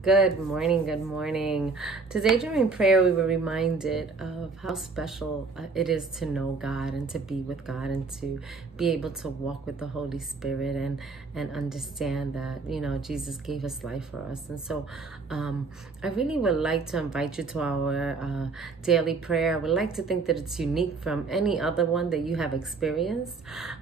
Good morning, good morning. Today during prayer, we were reminded of how special uh, it is to know God and to be with God and to be able to walk with the Holy Spirit and and understand that you know Jesus gave His life for us. And so, um, I really would like to invite you to our uh, daily prayer. I would like to think that it's unique from any other one that you have experienced.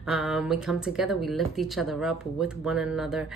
Um, we come together, we lift each other up with one another,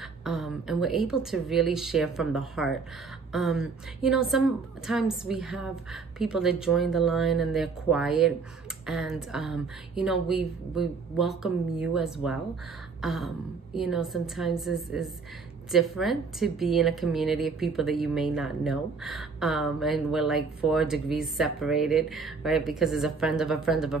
um, and we're able to really share from the heart. Um, you know, sometimes we have people that join the line and they're quiet, and um, you know, we we welcome you as well. Um, you know, sometimes is is different to be in a community of people that you may not know. Um, and we're like four degrees separated, right? Because there's a friend of a friend of a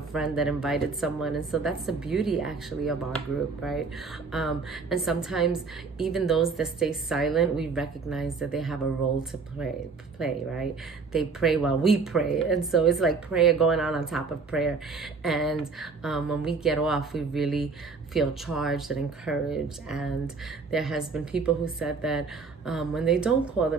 friend that invited someone. And so that's the beauty actually of our group, right? Um, and sometimes even those that stay silent, we recognize that they have a role to play, play, right? They pray while we pray. And so it's like prayer going on on top of prayer. And um, when we get off, we really feel charged and encouraged. And there has been people who said that um, when they don't call the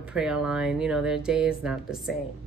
prayer line, you know, their day is not the same.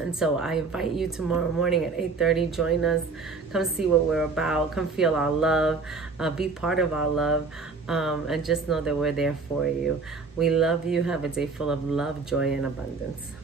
And so I invite you tomorrow morning at 8:30. Join us. Come see what we're about. Come feel our love. Uh, be part of our love. Um, and just know that we're there for you. We love you. Have a day full of love, joy, and abundance.